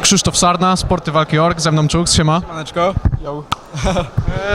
Krzysztof Sarna, Sporty Walki Org, ze mną Czuks, siema. Maneczko.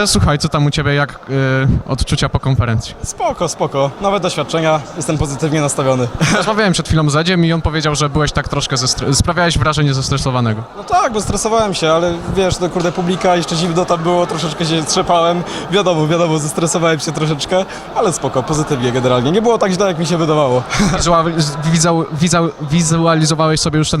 E, słuchaj, co tam u Ciebie, jak e, odczucia po konferencji? Spoko, spoko. Nowe doświadczenia. Jestem pozytywnie nastawiony. Rozmawiałem przed chwilą z Edziem i on powiedział, że byłeś tak troszkę, zestre- sprawiałeś wrażenie zestresowanego. No tak, bo stresowałem się, ale wiesz, to kurde publika, jeszcze zimno tam było, troszeczkę się strzepałem. Wiadomo, wiadomo, zestresowałem się troszeczkę, ale spoko, pozytywnie generalnie. Nie było tak źle, jak mi się wydawało. Wizualiz- wizu- wizu- wizualizowałeś sobie już ten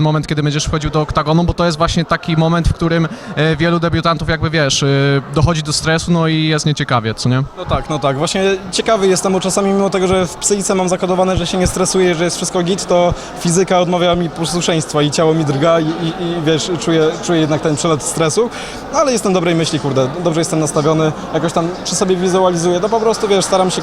moment, kiedy będziesz wchodził do oktagonu, bo to jest właśnie taki moment, w którym e, wielu debiutantów jakby, wiesz, e, dochodzi do stresu, no i jest nieciekawie, co nie? No tak, no tak. Właśnie ciekawy jestem, bo czasami mimo tego, że w psychice mam zakodowane, że się nie stresuję, że jest wszystko git, to fizyka odmawia mi posłuszeństwa i ciało mi drga i, i, i wiesz, czuję, czuję jednak ten przelot stresu. No ale jestem dobrej myśli, kurde, dobrze jestem nastawiony, jakoś tam przy sobie wizualizuję, to po prostu, wiesz, staram się,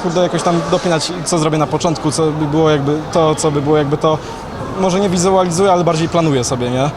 kurde, jakoś tam dopinać, co zrobię na początku, co by było jakby to, co by było jakby to, może nie wizualizuję, ale bardziej planuję sobie, nie?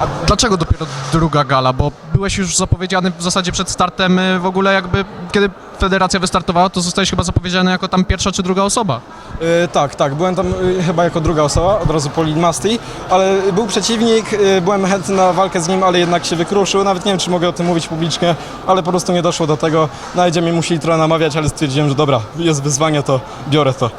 A dlaczego dopiero druga gala? Bo byłeś już zapowiedziany w zasadzie przed startem e, w ogóle jakby, kiedy federacja wystartowała, to zostałeś chyba zapowiedziany jako tam pierwsza czy druga osoba. E, tak, tak, byłem tam e, chyba jako druga osoba, od razu po Lean Masti, ale był przeciwnik, e, byłem chętny na walkę z nim, ale jednak się wykruszył, nawet nie wiem, czy mogę o tym mówić publicznie, ale po prostu nie doszło do tego. Najdzie mnie musieli trochę namawiać, ale stwierdziłem, że dobra, jest wyzwanie, to biorę to.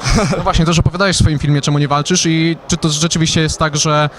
No właśnie, też opowiadałeś w swoim filmie, czemu nie walczysz i czy to rzeczywiście jest tak, że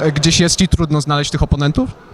e, gdzieś jest ci trudno znaleźć tych oponentów?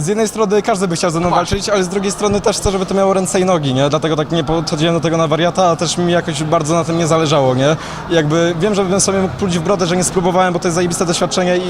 Z jednej strony każdy by chciał ze mną walczyć, ale z drugiej strony też chcę, żeby to miało ręce i nogi, nie? Dlatego tak nie podchodziłem do tego na wariata, a też mi jakoś bardzo na tym nie zależało, nie? I jakby wiem, że bym sobie mógł pluć w brodę, że nie spróbowałem, bo to jest zajebiste doświadczenie i,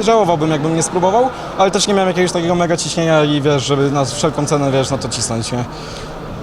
i żałowałbym, jakbym nie spróbował, ale też nie miałem jakiegoś takiego mega ciśnienia i wiesz, żeby na wszelką cenę, wiesz, na to cisnąć, nie?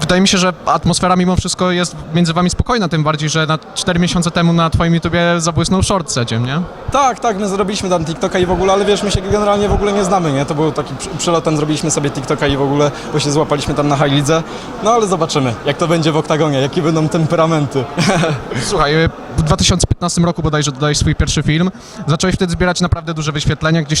Wydaje mi się, że atmosfera mimo wszystko jest między wami spokojna, tym bardziej, że na 4 miesiące temu na twoim YouTubie zabłysnął short sedziem, nie? Tak, tak, my zrobiliśmy tam TikToka i w ogóle, ale wiesz, my się generalnie w ogóle nie znamy, nie? To był taki przy- przelotem, zrobiliśmy sobie TikToka i w ogóle, bo się złapaliśmy tam na high lidze. No ale zobaczymy, jak to będzie w oktagonie, jakie będą temperamenty. Słuchaj, w 2015 roku bodajże dodałeś swój pierwszy film. Zacząłeś wtedy zbierać naprawdę duże wyświetlenia, gdzieś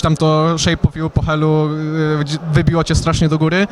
tam to Shape of You po helu gdzie- wybiło cię strasznie do góry.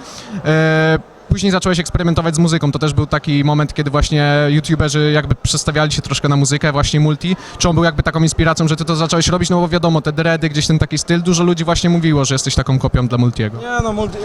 E, Później zacząłeś eksperymentować z muzyką. To też był taki moment, kiedy właśnie youtuberzy jakby przestawiali się troszkę na muzykę, właśnie multi. Czy on był jakby taką inspiracją, że ty to zacząłeś robić? No bo wiadomo, te dready, gdzieś ten taki styl. Dużo ludzi właśnie mówiło, że jesteś taką kopią dla Multiego. Nie no, multi...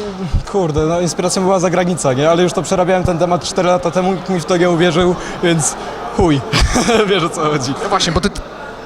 kurde, no inspiracją była zagranica, nie? Ale już to przerabiałem ten temat 4 lata temu, nikt mi w to nie uwierzył, więc chuj, wiesz o co chodzi. No właśnie, bo ty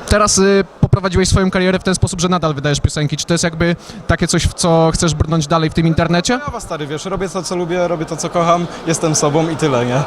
teraz y, poprowadziłeś swoją karierę w ten sposób, że nadal wydajesz piosenki. Czy to jest jakby takie coś, w co chcesz brnąć dalej w tym internecie? Ja was stary, wiesz, robię to co lubię, robię to co kocham, jestem sobą i tyle, nie?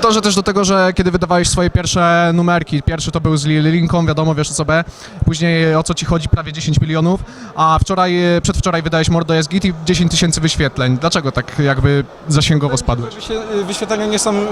To, że też do tego, że kiedy wydawałeś swoje pierwsze numerki, pierwszy to był z Lil Linką, wiadomo, wiesz o co B, później o co ci chodzi, prawie 10 milionów, a wczoraj, przedwczoraj wydałeś Mordo jest Git i 10 tysięcy wyświetleń. Dlaczego tak jakby zasięgowo spadłeś? Wyświe- Wyświetlenia nie są, y,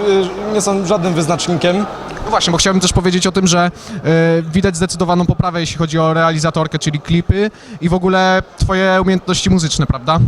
nie są żadnym wyznacznikiem, No właśnie, bo chciałbym też powiedzieć o tym, że e, widać zdecydowaną poprawę, jeśli chodzi o realizatorkę, czyli klipy i w ogóle twoje umiejętności muzyczne, prawda?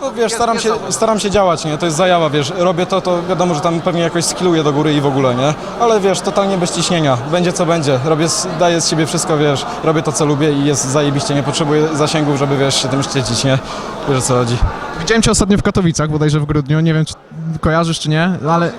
No wiesz, staram się, staram się działać, nie? To jest zajawa, wiesz, robię to, to wiadomo, że tam pewnie jakoś skilluję do góry i w ogóle, nie? Ale wiesz, totalnie bez ciśnienia, będzie co będzie, robię, daję z siebie wszystko, wiesz, robię to co lubię i jest zajebiście, nie potrzebuję zasięgów, żeby, wiesz, się tym szczycić, nie? Wiesz o co chodzi. Widziałem cię ostatnio w Katowicach, bodajże w grudniu, nie wiem czy kojarzysz czy nie, ale e,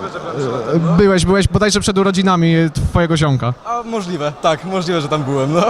byłeś, byłeś bodajże przed urodzinami twojego ziomka. A możliwe, tak, możliwe, że tam byłem, no.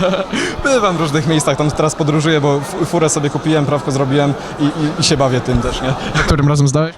Bywam w różnych miejscach, tam teraz podróżuję, bo furę sobie kupiłem, prawko zrobiłem i, i, i się bawię tym też, nie? Za którym razem zdałeś?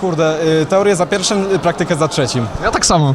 Kurde, y, teorię za pierwszym, y, praktykę za trzecim. Ja tak samo.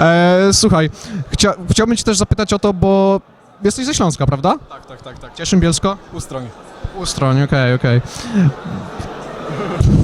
E, słuchaj, chcia, chciałbym cię też zapytać o to, bo jesteś ze Śląska, prawda? Tak, tak, tak, tak. Cieszyn Bielsko? Ustroń. Ustroń, okej, okej.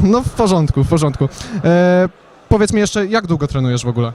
No w porządku, w porządku. E, powiedz mi jeszcze, jak długo trenujesz w ogóle?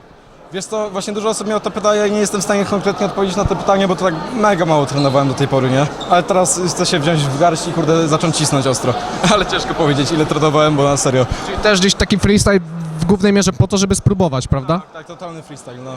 Wiesz co, właśnie dużo osób mnie o to pyta, ja nie jestem w stanie konkretnie odpowiedzieć na to pytanie, bo to tak mega mało trenowałem do tej pory, nie? Ale teraz chcę się wziąć w garść i kurde zacząć cisnąć ostro. Ale ciężko powiedzieć ile trenowałem, bo na serio. Czyli też gdzieś taki freestyle w głównej mierze po to, żeby spróbować, prawda? Tak, totalny freestyle, no.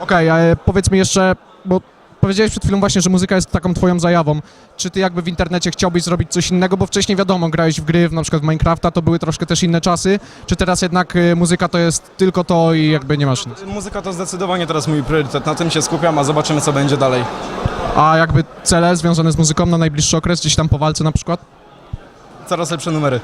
Okej, a powiedz mi jeszcze, bo powiedziałeś przed chwilą właśnie, że muzyka jest taką twoją zajawą. Czy ty jakby w internecie chciałbyś zrobić coś innego, bo wcześniej wiadomo, grałeś w gry, w, na przykład w Minecrafta, to były troszkę też inne czasy. Czy teraz jednak y, muzyka to jest tylko to i jakby nie masz nic? Muzyka to zdecydowanie teraz mój priorytet, na tym się skupiam, a zobaczymy co będzie dalej. A jakby cele związane z muzyką na najbliższy okres, gdzieś tam po walce na przykład? Coraz lepsze numery.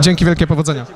Dzięki wielkie, powodzenia.